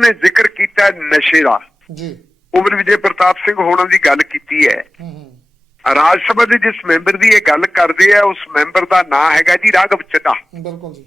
ਨੇ ਜ਼ਿਕਰ ਕੀਤਾ ਨਸ਼ੇ ਦਾ। ਜੀ। ਉਮਰ ਵਿਜੇ ਪ੍ਰਤਾਪ ਸਿੰਘ ਹੋਣਾ ਦੀ ਗੱਲ ਕੀਤੀ ਹੈ। ਰਾਜ ਸਭਾ ਦੇ ਜਿਸ ਮੈਂਬਰ ਦੀ ਇਹ ਗੱਲ ਕਰਦੇ ਆ ਉਸ ਮੈਂਬਰ ਦਾ ਨਾਂ ਹੈਗਾ ਜੀ ਰਾਘਵ ਚੱਡਾ ਬਿਲਕੁਲ ਜੀ।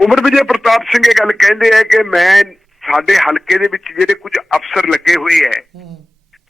ਉਮਰ ਵਿਜੇ ਪ੍ਰਤਾਪ ਸਿੰਘ ਇਹ ਗੱਲ ਕਹਿੰਦੇ ਆ ਕਿ ਮੈਂ ਸਾਡੇ ਹਲਕੇ ਦੇ ਵਿੱਚ ਜਿਹੜੇ ਕੁਝ ਅਫਸਰ ਲੱਗੇ ਹੋਏ ਐ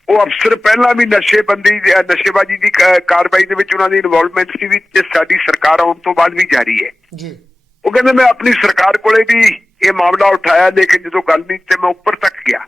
ਉਹ ਅਫਸਰ ਪਹਿਲਾਂ ਵੀ ਨਸ਼ੇਬੰਦੀ ਨਸ਼ੇਬਾਜ਼ੀ ਦੀ ਕਾਰਵਾਈ ਦੇ ਵਿੱਚ ਉਹਨਾਂ ਦੀ ਇਨਵੋਲਵਮੈਂਟ ਸੀ ਵੀ ਤੇ ਸਾਡੀ ਸਰਕਾਰ ਆਉਣ ਤੋਂ ਬਾਅਦ ਵੀ ਜਾਰੀ ਹੈ। ਜੀ। ਉਹ ਕਹਿੰਦੇ ਮੈਂ ਆਪਣੀ ਸਰਕਾਰ ਕੋਲੇ ਵੀ ਇਹ ਮਾਮਲਾ ਉਠਾਇਆ ਲੇਕਿਨ ਜਦੋਂ ਗੱਲ ਨਹੀਂ ਤੇ ਮੈਂ ਉੱਪਰ ਤੱਕ ਗਿਆ।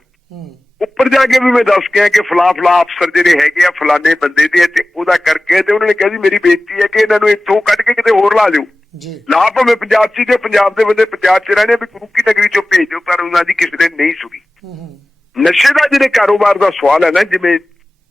ਉੱਪਰ ਜਾ ਕੇ ਵੀ ਮੈਂ ਦੱਸ ਗਿਆ ਕਿ ਫਲਾ ਫਲਾ ਅਫਸਰ ਜਿਹੜੇ ਹੈਗੇ ਆ ਫਲਾਣੇ ਬੰਦੇ ਦੇ ਤੇ ਉਹਦਾ ਕਰਕੇ ਤੇ ਉਹਨਾਂ ਨੇ ਕਿਹਾ ਜੀ ਮੇਰੀ ਬੇਨਤੀ ਹੈ ਕਿ ਇਹਨਾਂ ਨੂੰ ਇੱਥੋਂ ਕੱਢ ਕੇ ਕਿਤੇ ਹੋਰ ਲਾ ਦਿਓ। ਜੀ। ਲਾ ਭਾਵੇਂ ਪੰਜਾਬ 'ਚ ਤੇ ਪੰਜਾਬ ਦੇ ਬੰਦੇ ਪੰਜਾਬ 'ਚ ਰਹਿਣੇ ਆ ਵੀ ਗੁਰੂ ਕੀ ਨਗਰੀ 'ਚੋਂ ਭੇਜ ਦਿਓ ਪਰ ਉਹਨਾਂ ਦੀ ਕਿਸੇ ਨੇ ਨਹੀਂ ਸੁਣੀ। ਹੂੰ ਹੂੰ। ਨਸ਼ੇ ਦਾ ਜਿਹੜੇ ਕਾਰੋਬਾਰ ਦਾ ਸਵਾਲ ਹੈ ਨਾ ਜਿਵੇਂ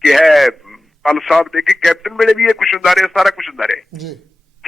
ਕਿ ਹੈ ਪਲ ਸਾਹਿਬ ਦੇ ਕਿ ਕੈਪਟਨ ਵੇਲੇ ਵੀ ਇਹ ਕੁਛ ਹੁੰਦਾ ਰਿਹਾ ਸਾਰਾ ਕੁਛ ਹੁੰਦਾ ਰਿਹਾ। ਜੀ।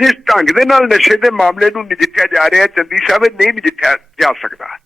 ਜਿਸ ਢੰਗ ਦੇ ਨਾਲ ਨਸ਼ੇ ਦੇ ਮਾਮਲੇ ਨੂੰ ਨਜਿੱਠਿਆ ਜਾ ਰਿਹਾ ਚੰਦੀ ਸਾਹਿਬ ਇਹ ਨਹੀਂ ਨਜਿੱਠਿਆ ਜਾ ਸਕਦਾ।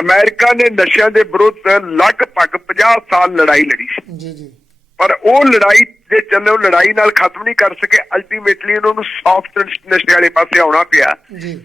ਅਮਰੀਕਾ ਨੇ ਨਸ਼ਿਆਂ ਦੇ ਵਿਰੁੱਧ ਲਗਭਗ 50 ਸਾਲ ਲੜਾਈ ਲੜੀ ਸੀ। ਜੀ ਜੀ। ਪਰ ਉਹ ਲੜਾਈ ਦੇ ਚੱਲੇ ਉਹ ਲੜਾਈ ਨਾਲ ਖਤਮ ਨਹੀਂ ਕਰ ਸਕੇ। ਅਲਟੀਮੇਟਲੀ ਉਹਨਾਂ ਨੂੰ ਸੌਫਟ ਨਸ਼ੇ ਵਾਲੇ ਪਾਸੇ ਆਉਣਾ ਪਿਆ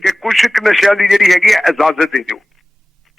ਕਿ ਕੁਝ ਨਸ਼ਿਆਂ ਦੀ ਜਿਹੜੀ ਹੈਗੀ ਹੈ ਇਜਾਜ਼ਤ ਦੇ ਦਿਓ।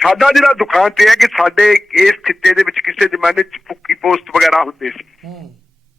ਸਾਡਾ ਜਿਹੜਾ ਦੁਕਾਨ ਤੇ ਹੈ ਕਿ ਸਾਡੇ ਇਸ ਖਿੱਤੇ ਦੇ ਵਿੱਚ ਕਿਸੇ ਜ਼ਮਾਨੇ 'ਚ ਭੁੱਕੀ ਪੋਸਟ ਵਗੈਰਾ ਹੁੰਦੇ ਸੀ।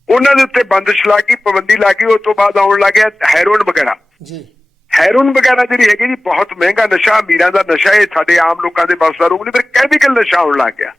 ਉਹਨਾਂ ਦੇ ਉੱਤੇ ਬੰਦਸ਼ ਲਾ ਕੇ ਪਾਬੰਦੀ ਲਾ ਕੇ ਉਸ ਤੋਂ ਬਾਅਦ ਆਉਣ ਲੱਗਿਆ ਹੈਰੋਇਨ ਵਗੈਰਾ। ਜੀ। ਹੈਰੋਇਨ ਵਗੈਰਾ ਜਿਹੜੀ ਹੈਗੀ ਜੀ ਬਹੁਤ ਮਹਿੰਗਾ ਨਸ਼ਾ ਅਮੀਰਾਂ ਦਾ ਨਸ਼ਾ ਇਹ ਸਾਡੇ ਆਮ ਲੋਕਾਂ ਦੇ ਬਸ ਦਾ ਰੋਗ ਨਹੀਂ ਪਰ ਕੈਮੀਕਲ ਨਸ਼ਾ ਆਉਣ ਲੱਗ ਗਿਆ।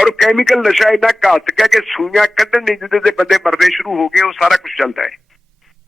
ਔਰ ਕੈਮੀਕਲ ਨਸ਼ਾ ਇੰਨਾ ਘਾਤਕ ਹੈ ਕਿ ਸੂਈਆਂ ਕੱਢਣ ਨਹੀਂ ਦਿੰਦੇ ਤੇ ਬੰਦੇ ਮਰਦੇ ਸ਼ੁਰੂ ਹੋ ਗਏ ਉਹ ਸਾਰਾ ਕੁਝ ਚੱਲਦਾ ਹੈ।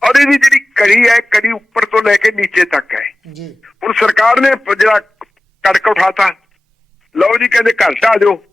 ਔਰ ਇਹਦੀ ਜਿਹੜੀ ਕੜੀ ਹੈ ਕੜੀ ਉੱਪਰ ਤੋਂ ਲੈ ਕੇ ਨੀਚੇ ਤੱਕ ਹੈ। ਜੀ। ਹੁਣ ਸਰਕਾਰ ਨੇ ਜਿਹੜਾ ਕੜਕ ਉਠਾਤਾ ਲਓ ਜੀ ਕਹਿੰਦੇ ਘਰ ਢਾ ਦਿਓ।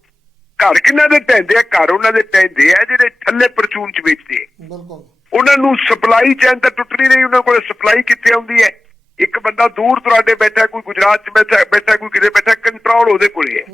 ਘਰ ਕਿੰਨਾ ਦੇ ਪੈਂਦੇ ਆ? ਘਰ ਉਹਨਾਂ ਦੇ ਪੈਂਦੇ ਆ ਜਿਹੜੇ ਥੱਲੇ ਪਰਚੂਨ ਚ ਵੇਚਦੇ ਆ। ਬਿਲਕੁਲ। ਉਹਨਾਂ ਨੂੰ ਸਪਲਾਈ ਚੈਨ ਤਾਂ ਟੁੱਟ ਨਹੀਂ ਰਹੀ ਉਹਨਾਂ ਕੋਲ ਸਪਲਾਈ ਕਿੱਥੇ ਆਉਂਦੀ ਹੈ? ਇੱਕ ਬੰਦਾ ਦੂਰ ਦੁਰਾਡੇ ਬੈਠਾ ਕੋਈ ਗੁਜਰਾਤ ਚ ਬੈਠਾ ਬੈਠਾ ਕੋਈ ਕਿਤੇ ਬੈਠਾ ਕੰਟਰੋਲ ਉਹਦੇ ਕੋਲੇ ਹੈ।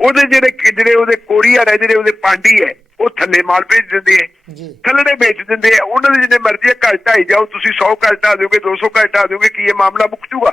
ਉਹਦੇ ਜਿਹੜੇ ਜਿਹੜੇ ਉਹਦੇ ਕੋਰੀਅਰ ਹੈ ਜਿਹੜੇ ਉਹਦੇ ਪਾਂਡੀ ਹੈ ਉਹ ਥੱਲੇ ਮਾਲ ਭੇਜ ਦਿੰਦੇ ਜੀ। ਥੱਲੜੇ ਵੇਚ ਦਿੰਦੇ ਆ ਉਹਨਾਂ ਦੇ ਜਿੰਨੇ ਮਰਜ਼ੀ ਘਰ ਢਾਈ ਜਾਓ ਤੁਸੀਂ 100 ਘਰ ਢਾ ਦਿਓਗੇ 200 ਘਰ ਢਾ ਦਿਓਗੇ ਕੀ ਇਹ ਮਾਮਲਾ ਮੁੱਕ ਜੂਗਾ।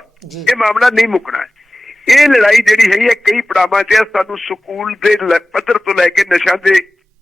ਇਹ ਮਾਮਲਾ ਨਹੀਂ ਮੁੱਕਣਾ। ਇਹ ਲੜਾਈ ਜਿਹੜੀ ਹੈ ਕਈ ਪੜਾਵਾਂ 'ਚ ਸਾਨੂੰ ਸਕੂਲ ਦੇ ਪੱਧਰ ਤੋਂ ਲੈ ਕੇ ਨਸ਼ਾ ਦੇ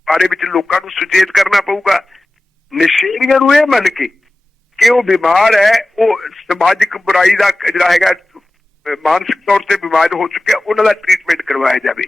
ਬਾਰੇ ਵਿੱਚ ਲੋਕਾਂ ਨੂੰ ਸੁਚੇਤ ਕਰਨਾ ਪਊਗਾ। ਨਸ਼ੇੜੀਆਂ ਨੂੰ ਇਹ ਮੰਨ ਕੇ ਕਿ ਉਹ ਬਿਮਾਰ ਹੈ ਉਹ ਸਮਾਜਿਕ ਬੁਰਾਈ ਦਾ ਜਿਹੜਾ ਹੈਗਾ ਮਾਨਸਿਕ ਤੌਰ ਤੇ ਬਿਮਾਰ ਹੋ ਚੁੱਕਿਆ ਉਹਨਾਂ ਦਾ ਟ੍ਰੀਟਮੈਂਟ ਕਰਵਾਇਆ ਜਾਵੇ।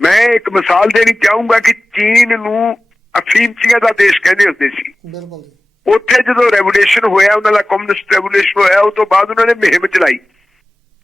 ਮੈਂ ਇੱਕ ਮਿਸਾਲ ਦੇਣੀ ਚਾਹੂੰਗਾ ਕਿ ਚੀਨ ਨੂੰ ਅਫੀਮਚੀਆਂ ਦਾ ਦੇਸ਼ ਕਹਿੰਦੇ ਹੁੰਦੇ ਸੀ। ਬਿਲਕੁਲ ਉੱਥੇ ਜਦੋਂ ਰੈਵੋਲੂਸ਼ਨ ਹੋਇਆ ਉਹਨਾਂ ਦਾ ਕਮਿਊਨਿਸਟ ਰੈਵੋਲੂਸ਼ਨ ਹੋਇਆ ਉਸ ਤੋਂ ਬਾਅਦ ਉਹਨਾਂ ਨੇ ਮੁਹਿੰਮ ਚਲਾਈ।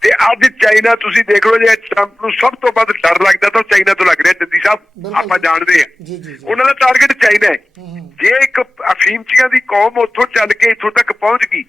ਤੇ ਅੱਜ ਚਾਈਨਾ ਤੁਸੀਂ ਦੇਖ ਲਓ ਜੇ ਟਰੰਪ ਨੂੰ ਸਭ ਤੋਂ ਵੱਧ ਡਰ ਲੱਗਦਾ ਤਾਂ ਚਾਈਨਾ ਤੋਂ ਲੱਗ ਰਿਹਾ ਜੱਦੀ ਸਾਹਿਬ। ਆਪਾਂ ਜਾਣਦੇ ਆ ਉਹਨਾਂ ਦਾ ਟਾਰਗੇਟ ਚਾਈਨਾ ਹੈ। ਜੇ ਇੱਕ ਅਫੀਮਚੀਆਂ ਦੀ ਕੌਮ ਉੱਥੋਂ ਚੱਲ ਕੇ ਇੱਥੋਂ ਤੱਕ ਪਹੁੰਚ ਗਈ